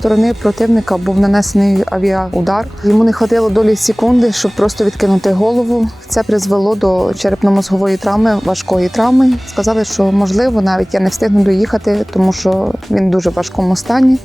сторони противника був нанесений авіаудар. Йому не хватило долі секунди, щоб просто відкинути голову. Це призвело до черепно-мозгової травми, важкої травми. Сказали, що можливо навіть я не встигну доїхати, тому що він в дуже важкому стані.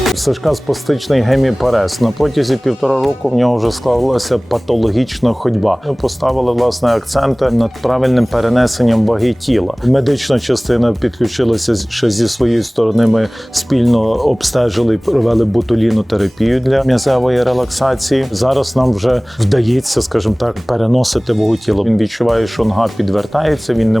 Сашка спастичний геміпарез. На протязі півтора року в нього вже склалася патологічна ходьба. Ми поставили власне акценти над правильним перенесенням ваги тіла. Медична частина підключилася ще зі своєї сторони. Ми спільно обстежили і провели ботулінотерапію для м'язевої релаксації. Зараз нам вже вдається, скажімо так, переносити вагу тіла. Він відчуває, що нога підвертається, він не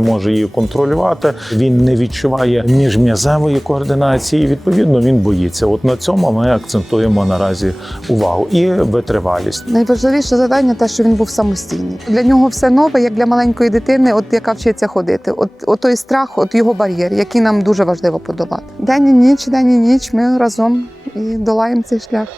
може її контролювати. Він не відчуває міжм'язевої координації. і, Відповідно, він боїться. От на цьому ми акцентуємо наразі увагу і витривалість. Найважливіше завдання те, що він був самостійний. Для нього все нове, як для маленької дитини, от яка вчиться ходити. От, от той страх, от його бар'єр, який нам дуже важливо подолати. День і ніч, день і ніч. Ми разом і долаємо цей шлях.